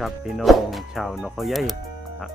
ครับพี่น้องชาวนครใหญ่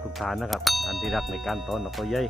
ทุกท่านนะครับอันที่รักในการต้อนนครใหญ่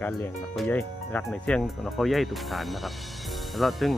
การเลี้ยงนครใหญ่รักในเสียงนครใหญ่ทุกท่านนะครับแล้วซึ่ง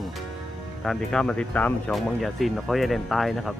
ท่านที่เข้ามาติดตามช่องบางยาซีนนครใหญ่แดนใต้นะครับ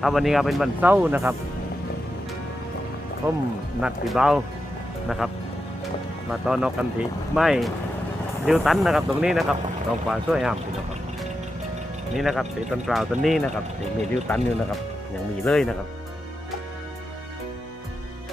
ครับวันนี้ก็เป็นวันเสาร์นะครับผมนัดพี่เบานะครับ มาต้อนนกกันทีไม่เดียวตันนะครับ ตรงนี้นะครับตรงป่าสวยงามพี่น้องครับนี่นะครับสีต้นเปล่าต้นนี้นะครับมีริ้วตันอยู่นะครับ ยังมีเลยนะครับ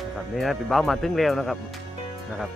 นะครับนี่นะปีเบ้ามาถึงเร็วนะครับนะครับ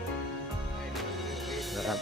นะครับ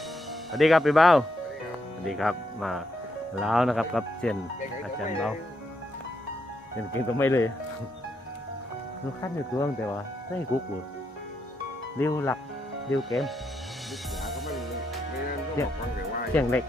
สวัสดีครับปีเบ้าสวัสดีครับมาแล้วนะครับครับเช่นอาจารย์เบ้าเห็นกินก็ไม่เลยลูกขั้นอยู่ตัวแต่ว่าไม่กุกอยู่เลี้ยวหลักเลี้ยวเกมลูกเสือก็ไม่ไม่นั่นก็เนี่ยบอกฟังแต่ว่าเสียงเล็ก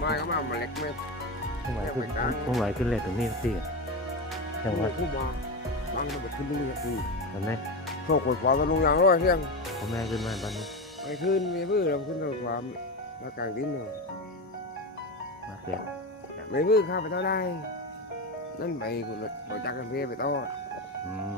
ไม่ก็มามาเล็กไม่ผมไหวขึ้นผมไหวขึ้นเลยตรงนี้สิ ยังว่าคู่มาบังมันแบบขึ้นลุงอย่างนี้ตอนนี้โชคกดฟ้าตะลุงอย่างร้อยเที่ยงผมแม่ขึ้นมาตอนนี้ไม่ขึ้นไม่พื้นเราขึ้นตะความมากลางดินเลยมาเก็บไม่พื้นข้าไปเท่าได้ นั่นไปคุณเราจักกันเพียไปต่ออืม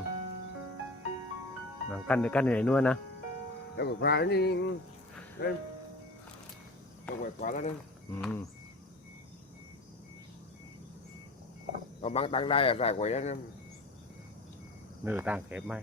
หนังกันกันอยู่ในนู้นนะแล้วก็พานี่นั่นโชคกดฟ้าแล้วนึงอืม ก็บังตังได้อะใส่กว่านั้นมือต่างเข็บไม้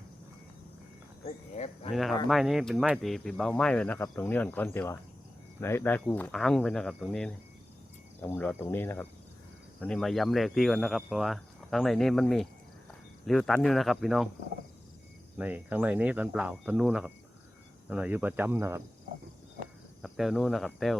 ไม่แคบนี่นะครับไม้นี้เป็นไม้ตีปีเบาไม้เลยนะครับ ตรงนี้มันก้อนเตียวได้ได้กูอ้างไปนะครับ ตรงนี้นี่ตรงรอตรงนี้นะครับวันนี้มาย้ำเลขที่ก่อนนะครับ เพราะว่าข้างในนี้มันมีริ้วตันอยู่นะครับ พี่น้องในข้างในนี้ตันเปล่าตันนู้นนะครับตันไหนอยู่ประจำนะครับกับเต้วนู้นนะครับเต้ว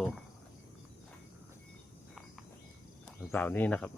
ตันเปล่านี้นะครับ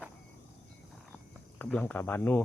กำลังกาบานนู้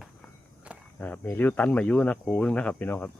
นะครับมีริ้วตันมายู่นะโขนึงนะครับพี่น้องครับ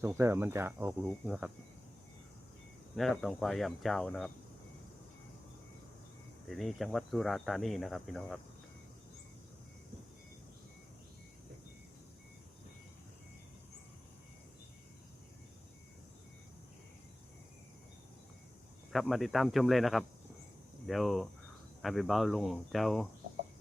ตรงเสื้อมันจะออกลูกนะครับนะครับตรงควายยำเจ้านะครับทีนี้จังหวัดสุราษฎร์ธานีนะครับ พี่น้องครับครับมาติดตามชมเลยนะครับ เดี๋ยวให้ไปเบาลงเจ้า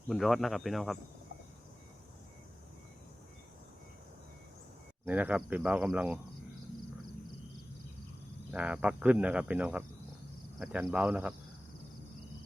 บุญรอดนะครับพี่น้องครับ นี่นะครับปีเบากำลังอ่าปักขึ้นนะครับพี่น้องครับ อาจารย์เบานะครับ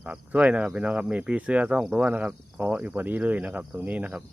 ปักช่วยนะครับพี่น้องครับมีพี่เสื้อสองตัวนะครับขออยู่พอดีเลยนะครับ ตรงนี้นะครับ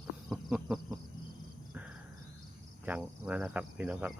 จังนะครับพี่น้องครับ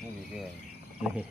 นี่มีแค่นี่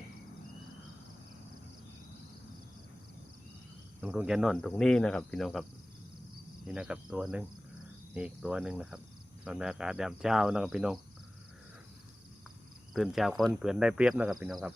มันคงจะนอนตรงนี้นะครับ พี่น้องครับ นี่นะครับตัวหนึ่ง นี่อีกตัวหนึ่งนะครับตอนนี้อากาศยามเช้านะครับพี่น้องตื่นเช้าคนเปลือนได้เปรียบนะครับพี่น้องครับ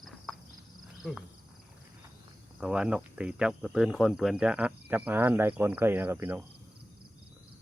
เพราะว่านกตีจับก็ตื่นคนเปลือนจะอะจับอาหารได้ก่อนเคยนะครับพี่น้อง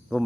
ผม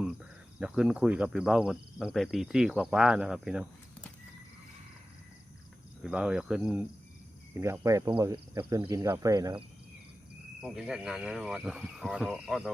อยากขึ้นคุยกับพี่เบ้าหมดตั้งแต่ตีสี่กว่าๆนะครับพี่น้องพี่เบ้าอยากขึ้นกินกาแฟผมว่าอยากขึ้นกินกาแฟนะครับผมกินแค่งานนั้นออโต้ออโต้ออโต้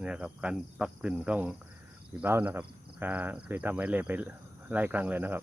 เนี่ยครับการปักขึ้นของพี่เบ้านะครับก็เคยทำไว้เลยไปไล่กลางเลยนะครับ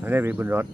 อันนี้มีบนรถ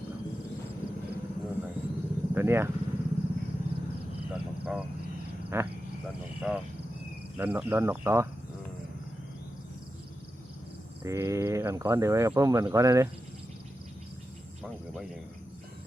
ตัวเนี้ยตอนหนกต่อฮะตอนหนกต่อโดนโดนนกต่ออืม thì anh có điều ấy có mình có đây đi บ้างหรือไม่ยัง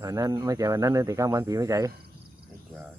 rồi nên mới chạy mình đến nữa thì các bạn chị mới chạy ไม่จ่าย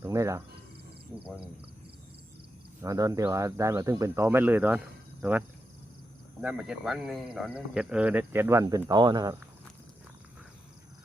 tụng đây là ทุกวัน rồi đón thì ở đây mà từng bình to mấy lười đó đúng không ได้มาเจ็ดวันนี่ตอ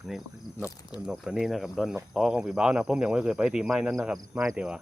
นนั้นเจ็ดเออเด็ดเจ็ดวันเป็นตอนะครับนี่นกนกตัวนี้นะครับโดนนกตอของปีบ้าวนะผมยังไม่เคยไปตีไม้นั้นนะครับ ไม้แต่ว่า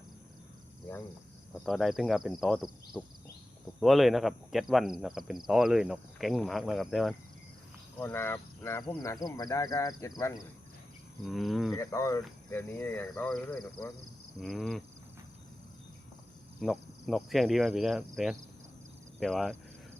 ยังตอได้ถึงกับเป็นตอตุกตุกตุกตัวเลยนะครับเจ็ดวันนะครับ เป็นตอเลยนกเก่งมากนะครับแต่วันก็นานาพุ่มนาทุ่มมาได้ก็เจ็ดวันอืมแต่ก็โตเดี๋ยวนี้ยังโตอยู่เลยนกตัวอืมนกนกเสียงดีไหมพี่เนี่ยเต้นแต่ว่า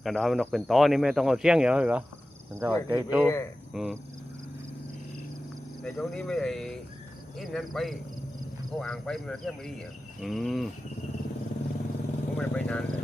การเอานกเป็นตอนี่ไม่ต้องเอาเสียงเยอะเลยเหรอมันจะเอาใจโตอืม แต่ช่วงนี้ไม่ไอ้อินนั้นไปเขาอ่างไปมันเที่ยงไม่ดีอะอืมผมไม่ได้ไปนานเลย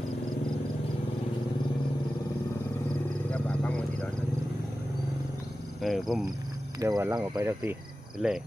จะป่าบังวันที่ตอนนั้นเออผมเดี๋ยววันหลังออกไปสักทีไปเลย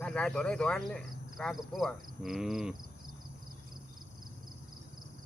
ร้านได้ตัวได้ตัวนั้นเนี่ยกล้าตุกตัวอืม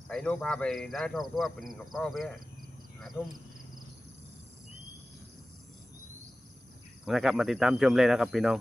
ไอ้นู้นพาไปได้ทองตัวเป็นนกต้อไปอะนาทุ่ม นะครับ มาติดตามชมเลยนะครับ พี่น้อง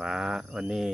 ว่าวันนี้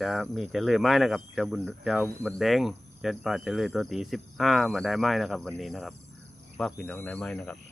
จะมีจะเลื่อยไม้นะครับจะบุญจะบัดแดงจะป่าจะเลื่อยตัวตีสิบห้ามาได้ไม้นะครับ วันนี้นะครับว่าพี่น้องได้ไม้นะครับ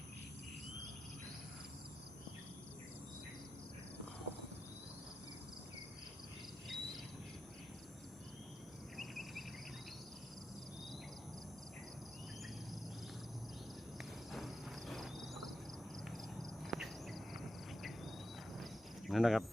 นั่นนะครับ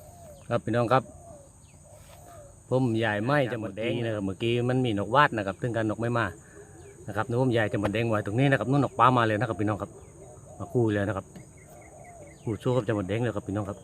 ครับพี่น้องครับ ผมใหญ่ไม้จะหมดแดงนะครับเมื่อกี้มันมีนกวาดนะครับซึ่งการนกไม่มานะครับนู้นใหญ่จะหมดแดงไว้ตรงนี้นะครับนู้นนกป้ามาเลยนะครับพี่น้องครับ มาคู่เลยนะครับคู่ชู้กับจะหมดแดงเลยครับพี่น้องครับ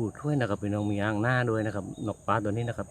กูดด้วยนะครับพี่น้องมีอ่างหน้าด้วยนะครับนกปลาตัวนี้นะครับ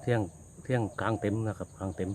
เที่ยงเที่ยงกลางเต็มนะครับกลางเต็ม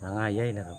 หาง่ายใหญ่นะครับ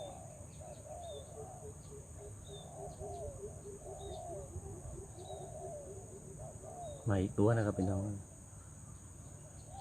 มาอีกตัวนะครับพี่น้อง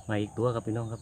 มาอีกตัวครับพี่น้องครับ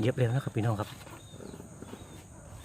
เย็บเร็วนะครับพี่น้องครับ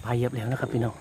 พายเย็บแล้วนะครับพี่น้อง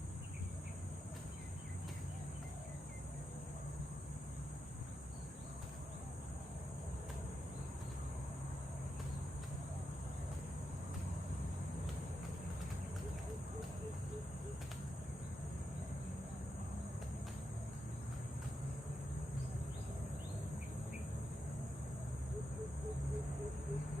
Mm-hmm.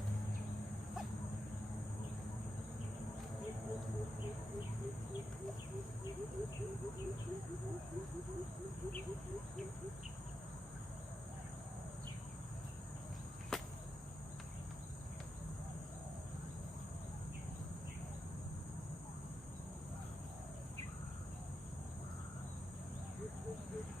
Thank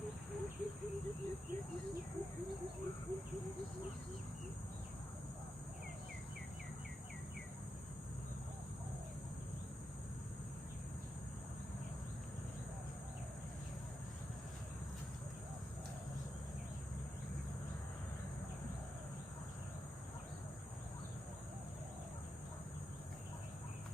you.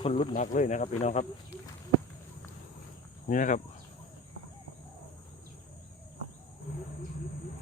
คนรุดหนักเลยนะครับพี่น้องครับ นี่นะครับ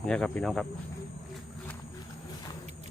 นี่ครับพี่น้องครับ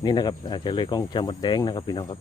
นี่นะครับ อาจจะเลยกล้องจะหมดแดงนะครับพี่น้องครับ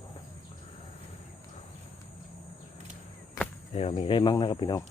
เดี๋ยวมีได้มั้งนะครับพี่น้อง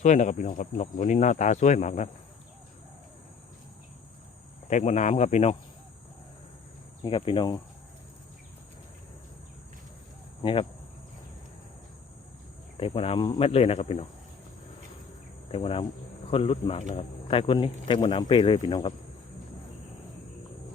สวยนะครับพี่น้องครับนกตัวนี้หน้าตาสวยมากนะ ตกบนน้ำครับพี่น้อง นี่ครับพี่น้อง นี่ครับเตะบนน้ำเม็ดเลยนะครับพี่น้องเตะบนน้ำคนรุดมากนะครับใต้คนนี้เตะบนน้ำเปเลยพี่น้องครับ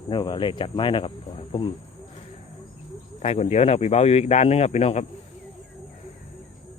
นี่ว่าเลขจัดไม้นะครับผมใต้คนเดียวนะครับพี่เบาอยู่อีกด้านนึงครับพี่น้องครับ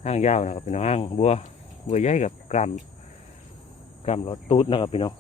ห้างยาวนะครับพี่น้องห้างบัวบัวใหญ่กับกรามกรามรถตูดนะครับพี่น้อง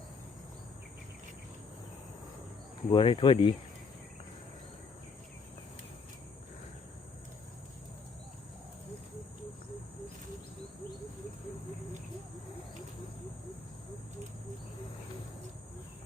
บัวได้ถ้วยดี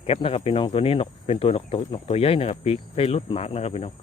เก็บนะครับพี่น้องตัวนี้นกเป็นตัวนกตัวนกตัวใหญ่นะครับปีกได้รุดหมากนะครับพี่น้อง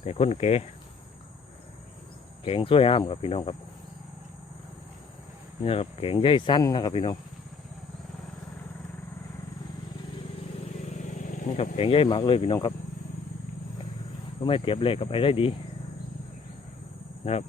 แต่คนแก่แกงสวยงามครับพี่น้องครับนี่ครับแกงใหญ่สั้นนะครับพี่น้อง นี่ครับแกงใหญ่มากเลยพี่น้องครับก็ไม่เทียบเลยกับไอ้ได้ดีนะครับ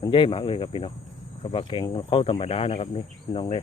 มันใหญ่มากเลยครับพี่น้องกับว่าแกงเข้าธรรมดานะครับนี่พี่น้องเลย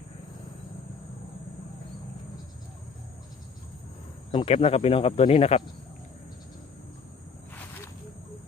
ต้องเก็บนะครับพี่น้องครับตัวนี้นะครับ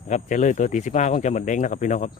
นะครับจะเลยตัวตีสิบห้าของจะหมดแดงนะครับพี่น้องครับ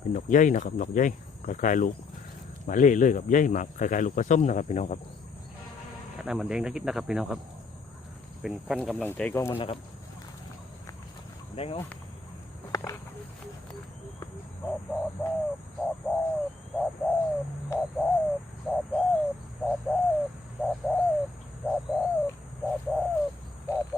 เป็นนกเย้ยนะครับนกเย้ยคล้ายๆลูกหมาเล่เลยกับเย้ยหมากคล้ายๆลูกผสมนะครับพี่น้องครับ ได้หมันแดงนะคิดนะครับพี่น้องครับ เป็นขั้นกำลังใจของมันนะครับแดงเอา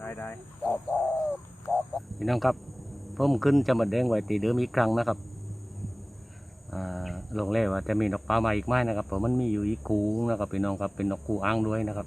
ได้ได้พี่ น้องครับเพิ่มขึ้นจะมดแดงไว้ตีเดิมอีกครั้งนะครับลงเล่ว่าจะมีนกปลามาอีกไหมนะครับเพราะมันมีอยู่อีกกูนะครับพี่น้องครับเป็นนกกูอ่างด้วยนะครับ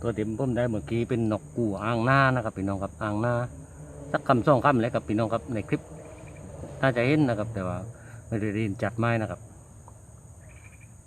ตัวเต็มผมได้เมื่อกี้เป็นนกกูอ่างหน้านะครับพี่น้องครับอ่างหน้าสักคำสองคำเลยครับพี่น้องครับในคลิปถ้าจะเห็นนะครับ แต่ว่าไม่ได้เรียนจัดไม้นะครับ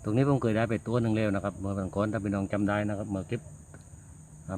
ตรงนี้ผมเคยได้ไปตัวหนึ่งแล้วนะครับเมื่อวันก่อนถ้าพี่น้องจำได้นะครับเมื่อคลิป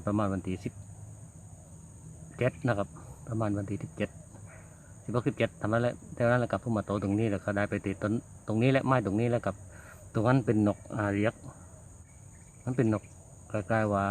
ประมาณวันที่สิบเจ็ดนะครับ ประมาณวันที่สิบเจ็ดสิบหกสิบเจ็ดทำนั้นแหละแต่นั้นแหละครับผมมาโตตรงนี้แล้วก็ได้ไปติดต้นตรงนี้และไม้ตรงนี้แล้วกับตรงนั้นเป็นนกอาเรียก มันเป็นนกคล้ายๆว่า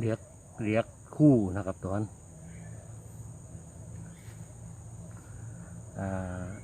เรียกเรียกคู่นะครับตัวนั้น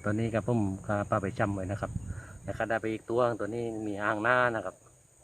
ตัวนี้ครับผมก็ปลาไปจำไว้นะครับแล้วก็ได้ไปอีกตัวตัวนี้มีอ่างหน้านะครับ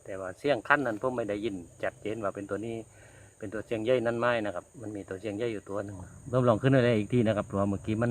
แต่ว่าเสียงขั้นนั้นผมไม่ได้ยินจัดเจนว่าเป็นตัวนี้ เป็นตัวเสียงใหญ่นั่นไม้นะครับ มันมีตัวเสียงใหญ่อยู่ตัวหนึ่งเริ่มลองขึ้นอะไรอีกทีนะครับเพราะว่าเมื่อกี้มัน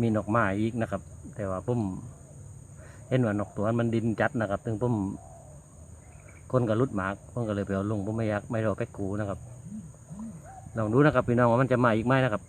มีนกไม้อีกนะครับ แต่ว่าผมเห็นว่านกตัวนั้นมันดินจัดนะครับถึงผมคนกับรุดหมากผมก็เลยไปเอาลงผมไม่อยากไม่รอแป๊กกูนะครับลองดูนะครับพี่น้องว่ามันจะมาอีกไหมนะครับ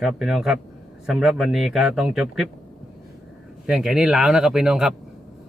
ครับพี่น้องครับสำหรับวันนี้ก็ต้องจบคลิปเพียงแค่นี้แล้วนะครับพี่น้องครับ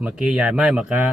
เมื่อกี้ยายไม้มากา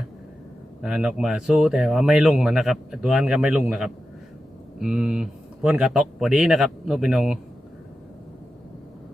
นกมาสู้แต่ว่าไม่ลงมันนะครับ ตัวนั้นก็ไม่ลงนะครับ อืมพ่นกระตกพอดีนะครับนุกพี่น้อง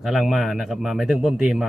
กำลังมานะครับ มาไม่ถึงพุ่มตีมา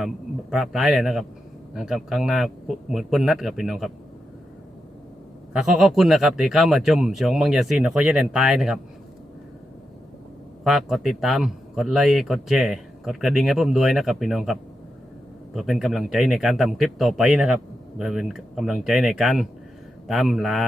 ปราบปลายเลยนะครับนะครับข้างหน้าเหมือนพ่นนัดกับพี่น้องครับขอขอบคุณนะครับที่เข้ามาชมช่องมังยาซีนนครยะแดนใต้นะครับฝากกดติดตาม กดไลค์กดแชร์กดกระดิ่งให้ผมด้วยนะครับพี่น้องครับเพื่อเป็นกำลังใจในการทำคลิปต่อไปนะครับเพื่อเป็นกำลังใจในการ ตามลา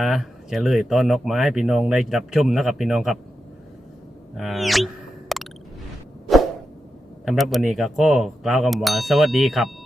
เฉลยตอนนกไม้พี่น้องได้รับชมนะครับพี่น้องครับสำหรับวันนี้ก็ขอกล่าวคำว่าสวัสดีครับ